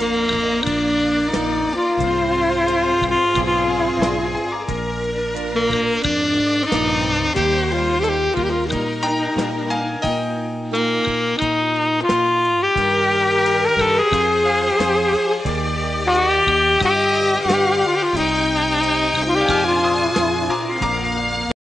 Música